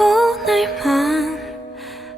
오늘만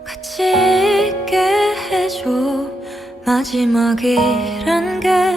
같이 게 해줘. 마지막이란 게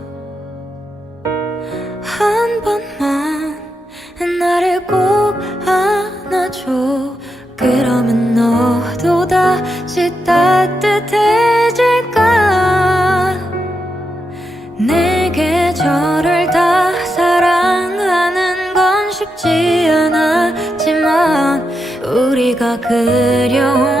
네가 그리워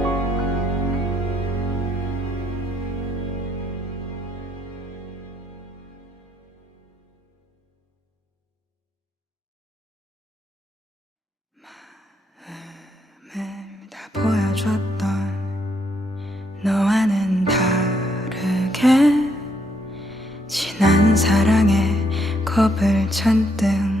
난 사랑에 겁을 잔뜩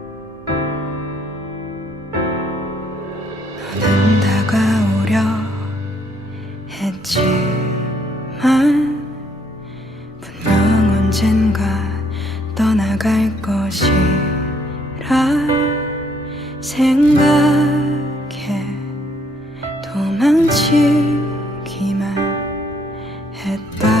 했다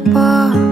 말해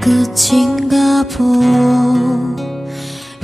끝인가 보.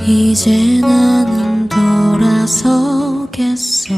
이제 나는 돌아서겠어.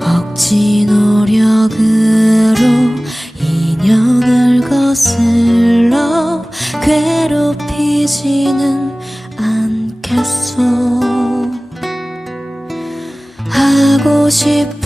억지 노력으로 인형을 거슬러 괴롭히지는 않겠소 하고 싶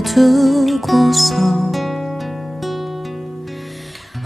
두고서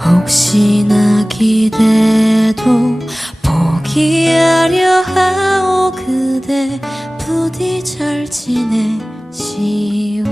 혹시나 기대도 포기하려 하오 그대 부디 잘 지내시오.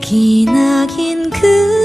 기나긴 그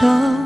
서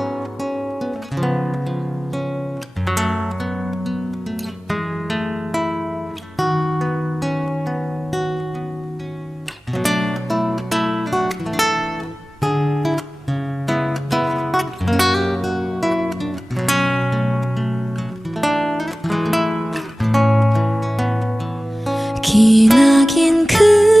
지나긴 그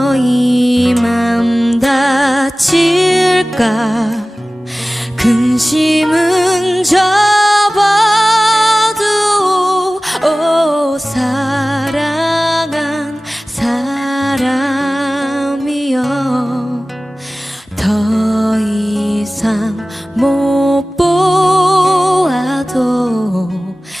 我。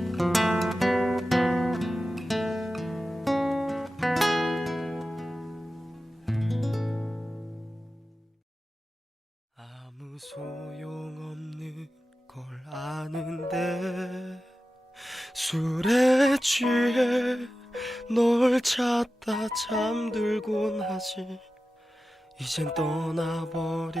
이젠 떠나버린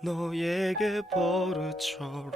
너에게 버릇처럼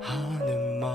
하는 말.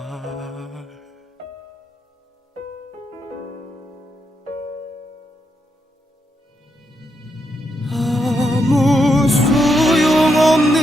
아무 소용없는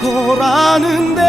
거라는데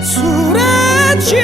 술에 취해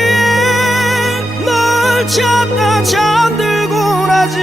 널 찾다 잠들곤 하지.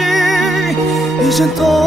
이젠 떠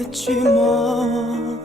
사랑했지만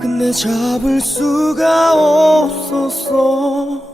근데 잡을 수가 없었어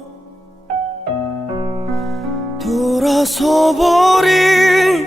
돌아서 버린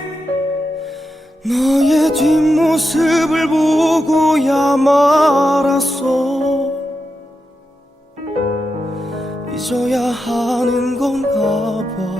너의 뒷모습을 보고야 말았어. 잊어야 하는 건가 봐.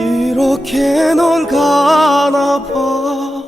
이렇게 넌 가나 봐.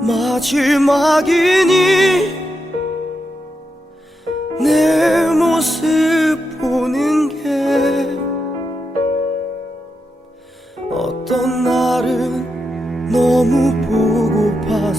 마지막이니 내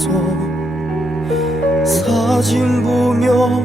보고파서 사진 보며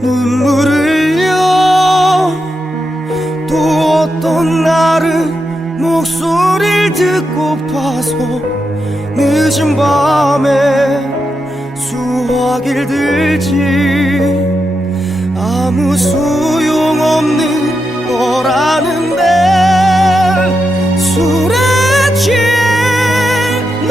눈물 흘려 또 어떤 날은 목소리를 듣고 파서 늦은 밤에 수화기를 들지. 아무 소용없는 거라는데 술에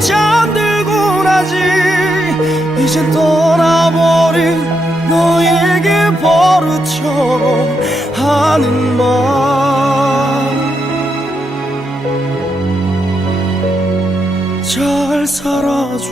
잠들곤 하지. 이젠 떠나버린 너에게 버릇처럼 하는 말. 잘 살아줘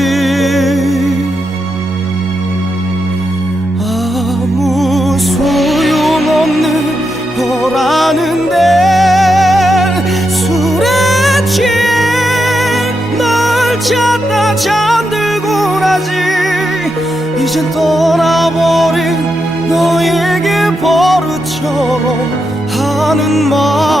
이젠 떠나버린 너에게 버릇처럼 하는 말